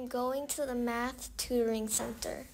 I'm going to the Math Tutoring Center.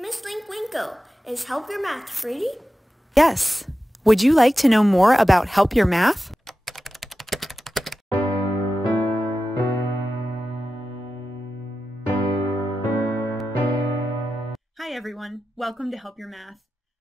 Miss Licwinko, is Help Your Math free? Yes. Would you like to know more about Help Your Math? Hi everyone, welcome to Help Your Math.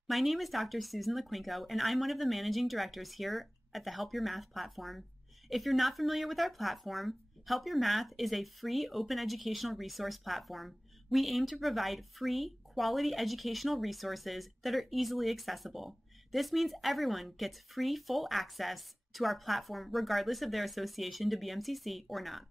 My name is Dr. Susan Licwinko and I'm one of the managing directors here at the Help Your Math platform. If you're not familiar with our platform, Help Your Math is a free open educational resource platform. We aim to provide free, quality educational resources that are easily accessible. This means everyone gets free full access to our platform regardless of their association to BMCC or not.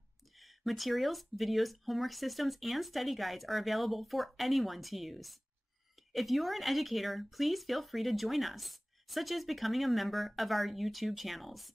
Materials, videos, homework systems, and study guides are available for anyone to use. If you are an educator, please feel free to join us, such as becoming a member of our YouTube channels.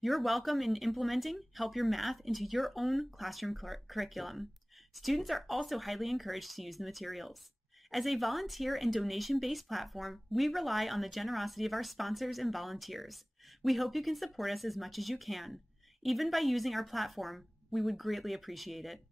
You're welcome in implementing Help Your Math into your own classroom cur curriculum. Students are also highly encouraged to use the materials. As a volunteer and donation-based platform, we rely on the generosity of our sponsors and volunteers. We hope you can support us as much as you can. Even by using our platform, we would greatly appreciate it.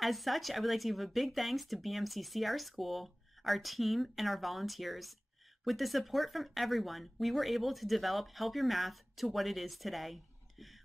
As such, I would like to give a big thanks to BMCC, our school, our team, and our volunteers. With the support from everyone, we were able to develop Help Your Math to what it is today.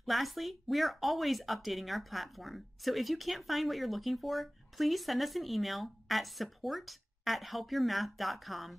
Lastly, we are always updating our platform. So if you can't find what you're looking for, please send us an email at support at helpyourmath.com.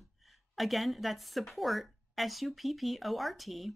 Again, that's support, S-U-P-P-O-R-T,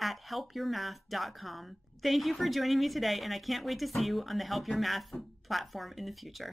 at helpyourmath.com. Thank you for joining me today, and I can't wait to see you on the Help Your Math platform in the future.